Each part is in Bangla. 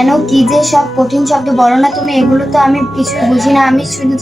কেন? কি যে সব কঠিন শব্দ বলো না তুমি, এগুলো তো আমি কিছু বুঝি না, আমি শুধু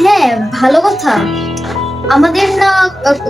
হ্যাঁ ভালো কথা। আমাদের না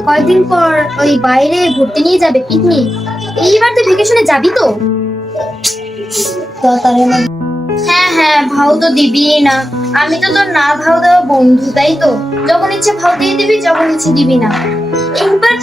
কয়েকদিন পর ওই বাইরে ঘুরতে নিয়ে যাবে পিকনিক এইবার তো ভেকেশনে যাবি তো? হ্যাঁ হ্যাঁ ভাও তো দিবি না। আমি তো তোর না ভাও দেওয়া বন্ধু, তাই তো? যখন ইচ্ছে ভাও দিয়ে দিবি, যখন ইচ্ছে দিবি না। একবার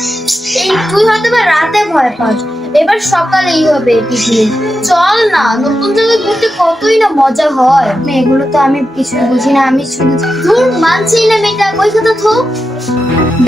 এই তুই হয়তো বা রাতে ভয় পাস। এবার সকালেই হবে পিকনিক চল না, নতুন জায়গায় ঘুরতে কতই না মজা হয়। এগুলো তো আমি কিছু বুঝি না, আমি শুধু ধুর মানছি না মেয়েটা। ওই কথা থো?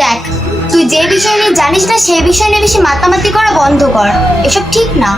দেখ, তুই যে বিষয় নিয়ে জানিস না সেই বিষয় নিয়ে বেশি মাতামাতি করা বন্ধ কর। এসব ঠিক না।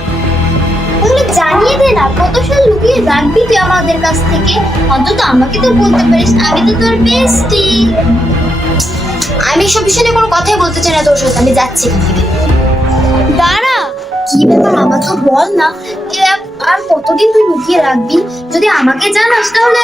তাহলে জানিয়ে দে না, কত সাল লুকিয়ে রাখবি তুই আমাদের কাছ থেকে? অন্তত আমাকে তো বলতে পারিস, আমি তো তোর বেস্টি আমি সব বিষয় নিয়ে কোনো কথাই বলতে চাই না তোর সাথে, আমি যাচ্ছি দাঁড়া কি ব্যাপার আমাকে বল না। আর কতদিন তুই লুকিয়ে রাখবি? যদি আমাকে জানাস তাহলে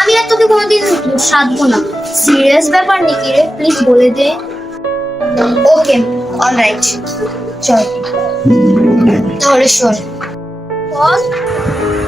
আমি আর তোকে কোনোদিন সাধবো না। সিরিয়াস ব্যাপার নাকি রে? প্লিজ বলে দে। ওকে অলরাইট চল। তাহলে শোন। বল।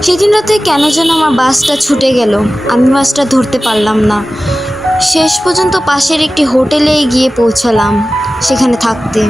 সেদিন রাতে কেন যেন আমার বাসটা ছুটে গেল। আমি বাসটা ধরতে পারলাম না। শেষ পর্যন্ত পাশের একটি হোটেলে গিয়ে পৌঁছালাম, সেখানে থাকতে।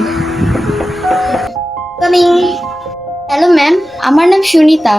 কামিং হ্যালো ম্যাম আমার নাম সুনিতা।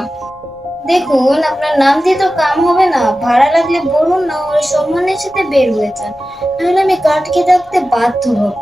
দেখুন, আপনার নাম দিয়ে তো কাম হবে না। ভাড়া লাগলে বলুন না, ওর সম্মানের সাথে বের হয়ে যান। নাহলে আমি কাটকে থাকতে বাধ্য হব।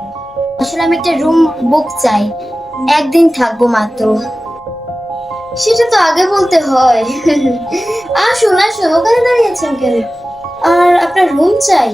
আসলে আমি একটা রুম বুক চাই। একদিন থাকব মাত্র। সেটা তো আগে বলতে হয়। আসুন আসুন, ওখানে দাঁড়িয়েছেন কেন? আর আপনার রুম চাই?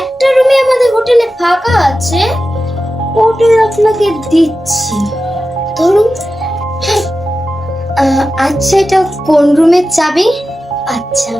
একটা রুমে আমাদের হোটেলে ফাঁকা আছে। ওটাই আপনাকে দিচ্ছি। ধরুন। হ্যাঁ। আচ্ছা এটা কোন রুমের চাবি? আচ্ছা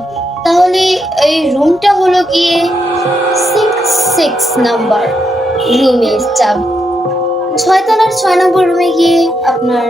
তাহলে এই রুমটা হলো গিয়ে সিক্স সিক্স নাম্বার রুমের চাবি। ছয় তলার ছয় নম্বর রুমে গিয়ে আপনার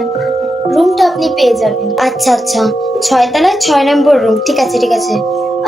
রুমটা আপনি পেয়ে যাবেন। আচ্ছা আচ্ছা ছয় তলায় ছয় নম্বর রুম ঠিক আছে ঠিক আছে।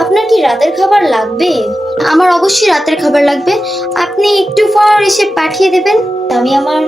আপনার কি রাতের খাবার লাগবে? আমার অবশ্যই রাতের খাবার লাগবে। আপনি একটু পর এসে পাঠিয়ে দেবেন। আমি আমার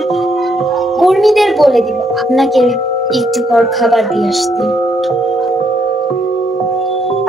কর্মীদের বলে দিব, আপনাকে একটু পর খাবার দিয়ে আসতে।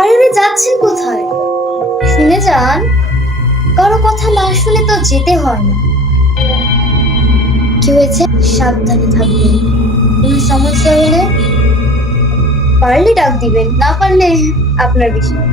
আরে যাচ্ছেন কোথায়? শুনে যান। কারও কথা না শুনে তো যেতে হয় না। কি হয়েছে? সাবধানে থাকবেন কোনো সমস্যা হলে পারলে ডাক দিবেন, না পারলে আপনার বিষয়।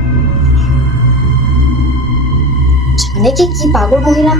জানে কি পাগল মহিলা?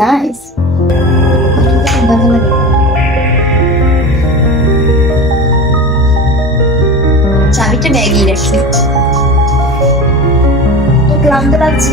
নাইস চাবিটা ব্যাগেই রাখি ক্লান্ত লাগছে।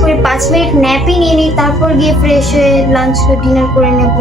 করে পাঁচ মিনিট ন্যাপই নিয়ে নিই তারপর গিয়ে ফ্রেশ হয়ে লাঞ্চ ডিনার করে নেব।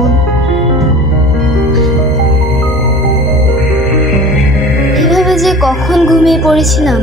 এভাবে যে কখন ঘুমিয়ে পড়েছিলাম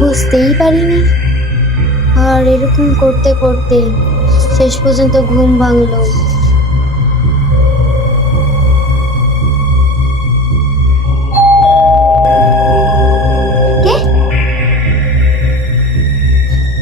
বুঝতেই পারিনি। আর এরকম করতে করতে শেষ পর্যন্ত ঘুম ভাঙলো। কে?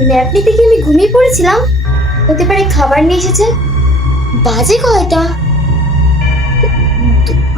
ন্যাপ নিতে গিয়ে আমি ঘুমিয়ে পড়েছিলাম। হতে পারে খাবার নিয়ে এসেছে। বাজে কয়টা?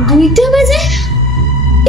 দুইটা বাজে?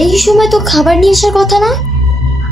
এই সময় তো খাবার নিয়ে আসার কথা না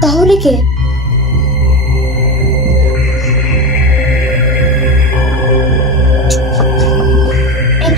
তাহলে কে?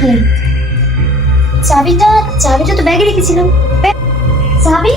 কে? চাবিটা চাবিটা তো ব্যাগে রেখেছিলাম। চাবি?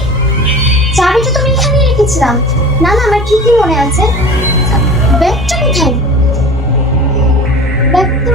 চাবিটা তো আমি এখানে রেখেছিলাম। না না, আমার ঠিকই মনে আছে। ব্যাগটা কোথায়? ব্যাগটা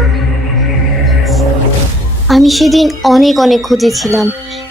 আমি সেদিন অনেক অনেক খুঁজেছিলাম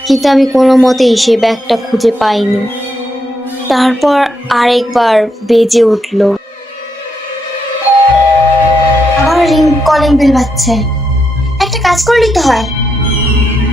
কিন্তু আমি কোনো মতেই সে ব্যাগটা খুঁজে পাইনি। তারপর আরেকবার বেজে উঠল। আমার রিং কলিং বিল বাজছে। একটা কাজ করলেই তো হয়।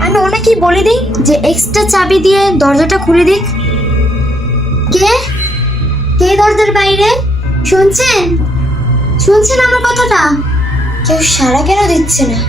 আমি ওনাকে বলে দিই যে এক্সট্রা চাবি দিয়ে দরজাটা খুলে দিক। কে? কে দরজার বাইরে? শুনছেন? শুনছেন আমার কথাটা? কেউ সারা কেন দিচ্ছে না?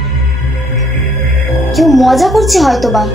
কেউ মজা করছে হয়তো বা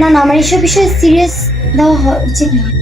না না, আমার এসব বিষয়ে সিরিয়াস দেওয়া উচিত না।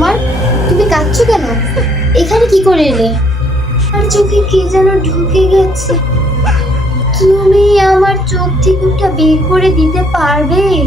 কাঁদছো কেন? এখানে কি করে এলে? আর চোখে কি যেন ঢুকে গেছে। তুমি আমার চোখ থেকে ওটা বের করে দিতে পারবে?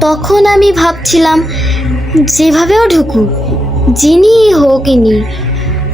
তখন আমি ভাবছিলাম যেভাবেও ঢুকুক যিনি হোক ইনি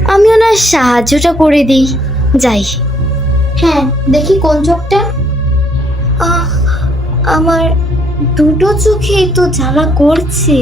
আমি ওনার সাহায্যটা করে দিই। যাই। হ্যাঁ দেখি কোন চোখটা। আহ, আমার দুটো চোখেই তো জ্বালা করছে।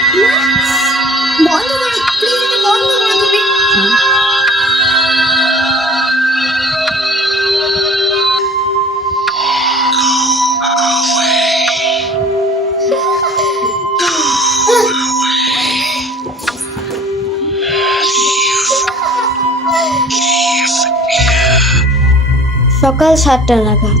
সকাল সাতটা নাগাদ।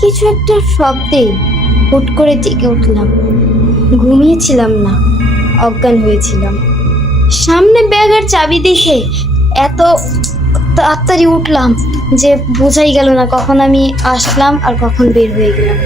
কিছু একটা শব্দে হুট করে জেগে উঠলাম। ঘুমিয়েছিলাম না, অজ্ঞান হয়েছিলাম। সামনে ব্যাগ আর চাবি দেখে এত তাড়াতাড়ি উঠলাম যে বোঝাই গেল না কখন আমি আসলাম আর কখন বের হয়ে গেলাম।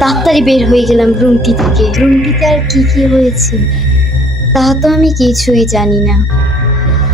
তাড়াতাড়ি বের হয়ে গেলাম রুমটি থেকে। রুমটিতে আর কি কি হয়েছে তা তো আমি কিছুই জানি না।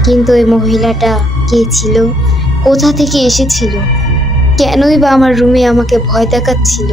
কিন্তু ওই মহিলাটা কে ছিল? কোথা থেকে এসেছিল? কেনই বা আমার রুমে আমাকে ভয় দেখাচ্ছিল,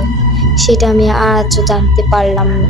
সেটা আমি আজও জানতে পারলাম না।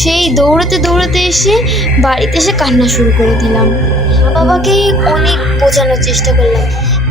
সেই দৌড়াতে দৌড়াতে এসে বাড়িতে এসে কান্না শুরু করে দিলাম। বাবাকে অনেক বোঝানোর চেষ্টা করলাম,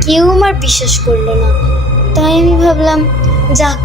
কেউ আমার বিশ্বাস করল না। তাই আমি ভাবলাম, যাক,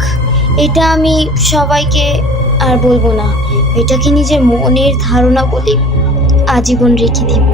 এটা আমি সবাইকে আর বলব না, এটাকে নিজের মনের ধারণা বলে আজীবন রেখে দিব।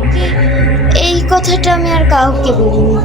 এই কথাটা আমি আর কাউকে বলিনি।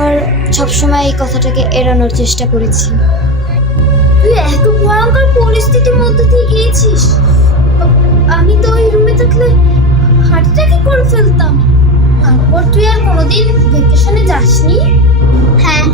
আর সবসময় এই কথাটাকে এড়ানোর চেষ্টা করেছি। তুই এত ভয়ঙ্কর পরিস্থিতির মধ্যে দিয়ে গিয়েছিস। আমি তো ওই রুমে থাকলে হার্টটাকে করে ফেলতাম? তারপর তুই আর কোনোদিন ভেকেশনে যাসনি? হ্যাঁ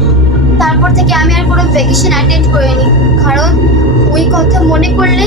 তারপর থেকে আমি আর কোনো ভ্যাকেশন অ্যাটেন্ড করিনি। কারণ ওই কথা মনে করলে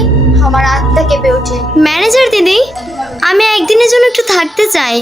আমার আত্মা কেঁপে ওঠে। ম্যানেজার দিদি, আমি একদিনের জন্য একটু থাকতে চাই,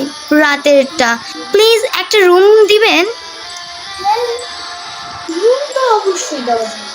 রাতেরটা। প্লিজ একটা রুম দিবেন? রুম তো অবশ্যই দেওয়া যাবে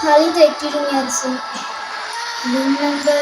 খালি তো একটি রুমই আছে। রুম নাম্বার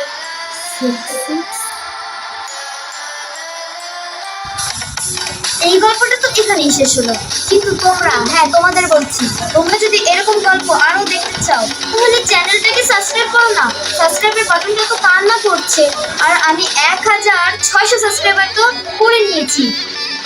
এই গল্পটা তো এখানেই শেষ হলো। কিন্তু তোমরা হ্যাঁ তোমাদের বলছি, তোমরা যদি এরকম গল্প আরও দেখতে চাও, তাহলে চ্যানেলটাকে সাবস্ক্রাইব করো না। সাবস্ক্রাইবের বাটনটা তো কান্না করছে আর আমি এক হাজার ছয়শো সাবস্ক্রাইবার তো করে নিয়েছি।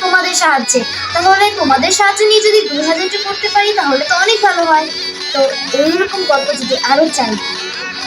তোমাদের সাহায্যে। তাহলে তোমাদের সাহায্য নিয়ে যদি দুই হাজারটা করতে পারি, তাহলে তো অনেক ভালো হয়। তো এইরকম গল্প যদি আরও চাই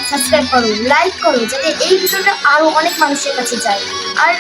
সাবস্ক্রাইব করো লাইক করো, যাতে এই ভিডিওটা আরও অনেক মানুষের কাছে যায়। আর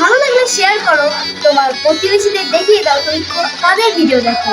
ভালো লাগলে শেয়ার করো, তোমার প্রতিবেশীদের দেখিয়ে দাও, তুমি কাদের ভিডিও দেখো।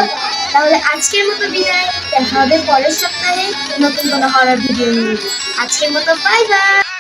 তাহলে আজকের মতো বিদায়, দেখা হবে পরের সপ্তাহে নতুন কোনো হরার ভিডিও নিয়ে। আজকের মতো বাই বাই